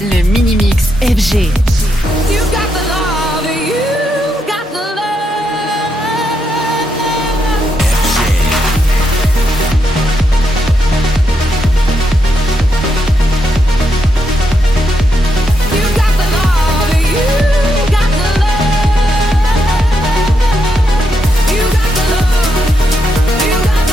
Le Mini-Mix